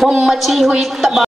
वो मची हुई तबाही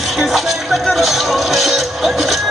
Aşkı sevmeden olmadı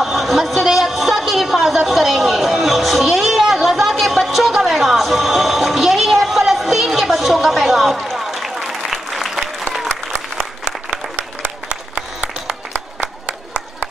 मस्जिद अक्सा की हिफाजत करेंगे। यही है गजा के बच्चों का पैगाम। यही है फलस्तीन के बच्चों का पैगाम।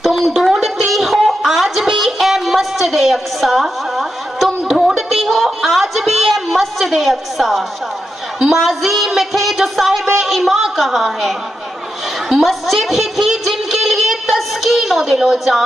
तुम ढूंढती हो आज भी ए मस्जिद अक्सा। तुम ढूंढती हो आज भी ए मस्जिद अक्सा। माजी में थे जो साहिब इमा कहाँ है? मस्जिद ही थी जिनके लिए तस्कीनो दिलो जा।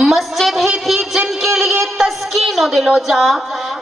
मस्जिद ही थी जिनके लिए तस्कीनो दिलो जा।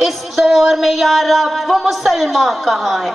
इस दौर में यारा, वो मुसलमान कहाँ है?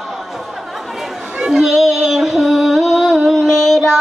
ये हूँ मेरा।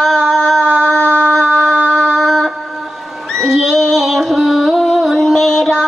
ये हूँ मेरा।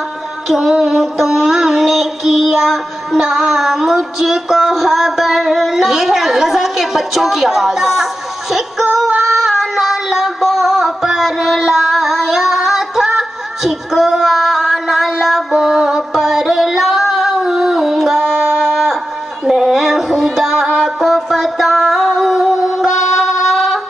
क्यों तुमने किया ना मुझको खबर ना ये है गजा के बच्चों की आवाज़।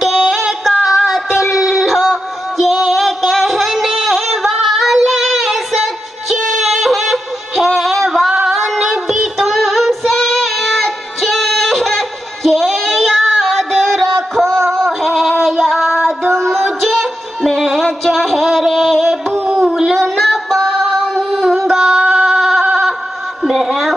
que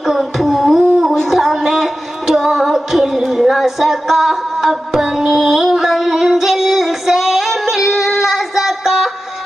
एक जो खिल न सका, अपनी मंजिल से मिल न सका,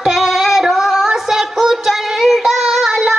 पैरों से कुचल डाला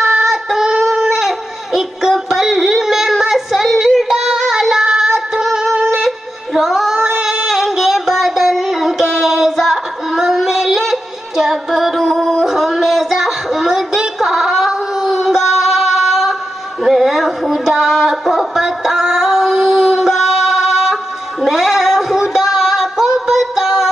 तुमने एक पल में मसल डाला तुमने रोएँगे बदन के जख्म मिले, जब रूह में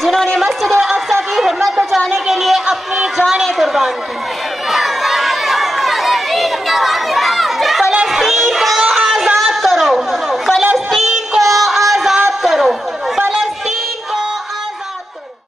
जिन्होंने मस्जिद अक्सा की हिम्मत बचाने के लिए अपनी जानें कुर्बान की।